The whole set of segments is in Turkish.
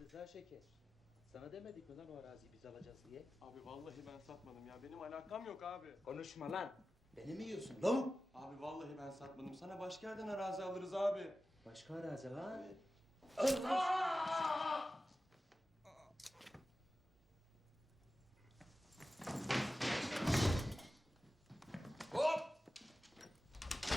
güzel şeker. Sana demedik mi lan o araziyi biz alacağız diye? Abi vallahi ben satmadım ya. Benim alakam yok abi. Konuşma lan. Beni mi yiyorsun lavuk? Abi vallahi ben satmadım. Sana başka yerden arazi alırız abi. Başka arazi lan.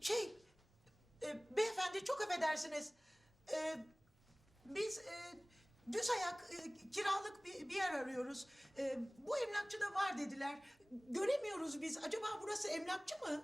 Şey, e, beyefendi çok affedersiniz. E, biz e, düz ayak e, kiralık bir, bir yer arıyoruz. E, bu emlakçıda var dediler. Göremiyoruz biz. Acaba burası emlakçı mı?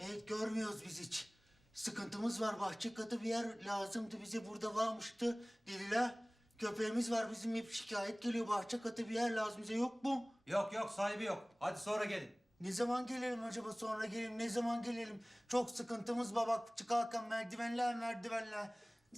Evet görmüyoruz biz hiç. Sıkıntımız var bahçe katı bir yer lazımdı bize burada varmıştı dediler. Köpeğimiz var bizim hep şikayet geliyor bahçe katı bir yer lazım bize yok mu? Yok yok sahibi yok. Hadi sonra gelin. Ne zaman gelelim acaba sonra gelelim ne zaman gelelim? Çok sıkıntımız var bak çıkarken merdivenler merdivenler.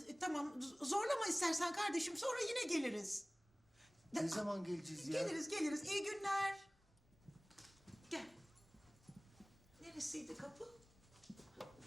E, tamam z- zorlama istersen kardeşim sonra yine geliriz. Ne zaman geleceğiz ya? Geliriz geliriz. İyi günler. Gel. Neresiydi kapı?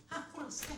Ha burası gel.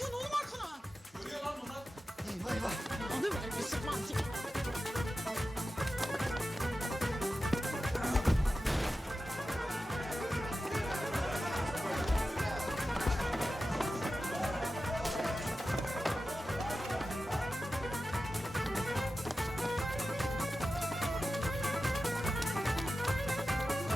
Bakıyorsun oğlum arkana? Görüyor lan bunlar.